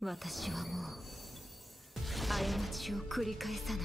私はもう過ちを繰り返さない。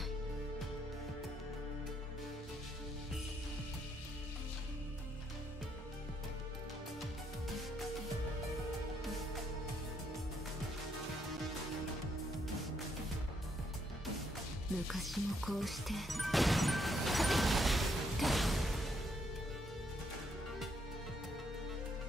昔もこうして。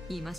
戒めは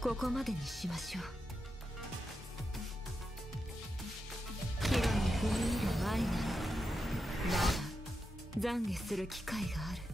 ここまでにしましょう。懺悔する機会がある。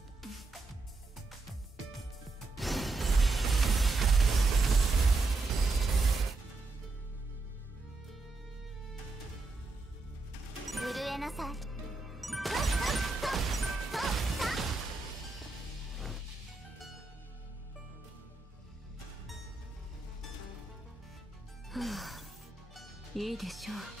いいでしょう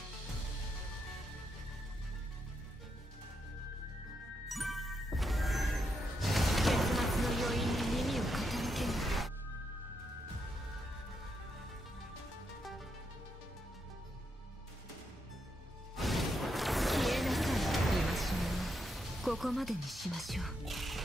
ここまでにしましょう。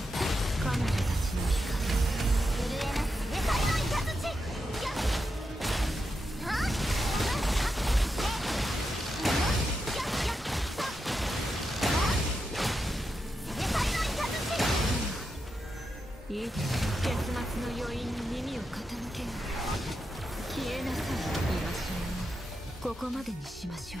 ここまでにしましょ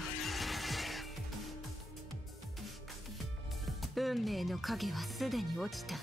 う。運命の影はすでに落ちた。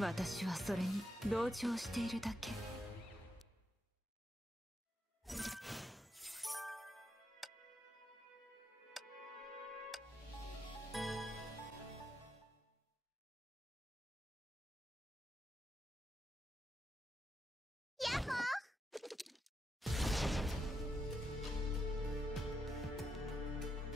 私はそれに同調しているだけ。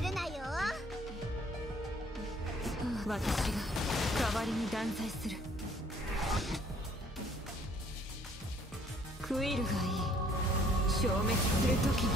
めるなよ。私が代わりに断罪する。クイルがいい。消滅する時に。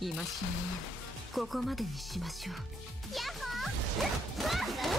戒めはここまでにしましょう。ヤッホー。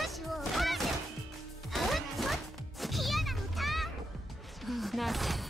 私を怒らせなぜ？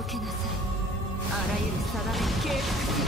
受けなさいあらゆる定めに敬服せ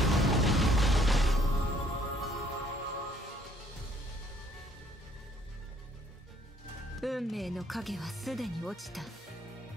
よ運命の影はすでに落ちた。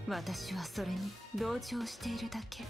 私はそれに同情しているだけ。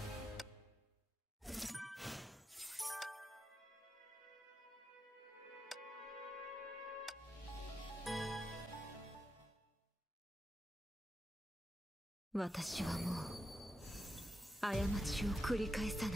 私はもう過ちを繰り返さない。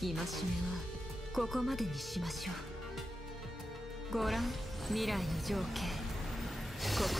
戒めはここまでにしましょう。ご覧未来の情景。ここ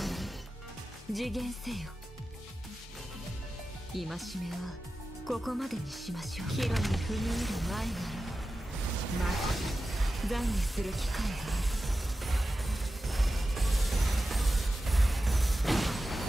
に次元せよ戒めはここまでにしましょう。岐路に踏み入る前ならまず懺悔する機会が。ある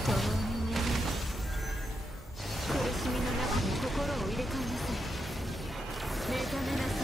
共に眠る苦しみの中に心を入れ替えなさい。目覚めなさ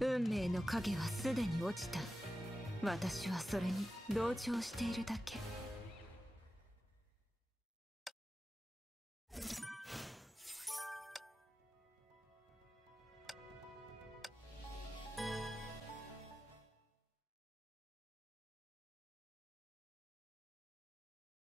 い。運命の影はすでに落ちた。私はそれに同調しているだけ。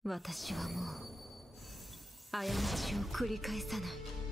私はもう過ちを繰り返さない。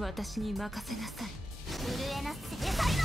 私に任せなさい。震えな制裁の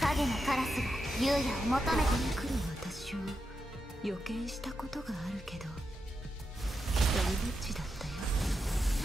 雷影のカラスが優也を求めてここに来る私を予見したことがあるけど一人ぼっちだったよ。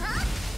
は星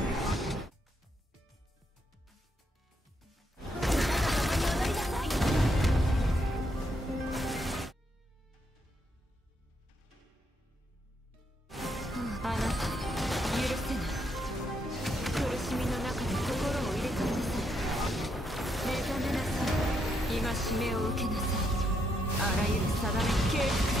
あらゆる定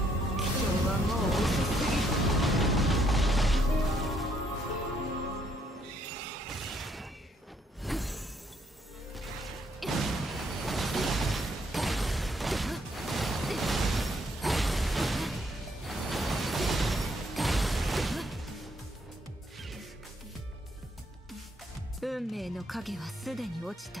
運命の影はすでに落ちた。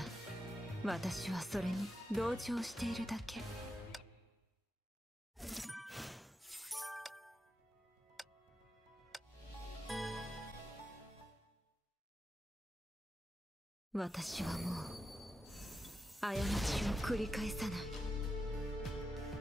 私はそれに同情しているだけ。私はもう過ちを繰り返さな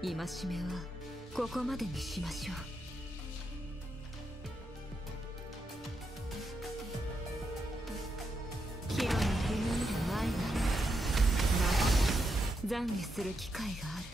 い。戒めはここまでにしましょう。懺悔する機会がある。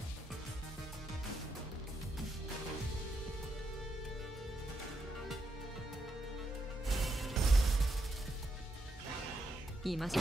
今し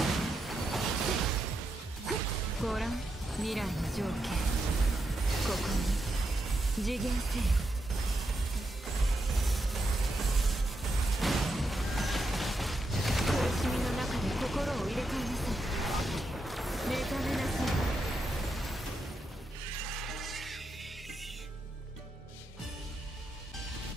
ご覧未来の情景。ここに次元せよ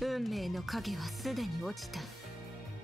運命の影はすでに落ちた。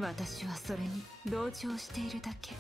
私はそれに同調しているだけ。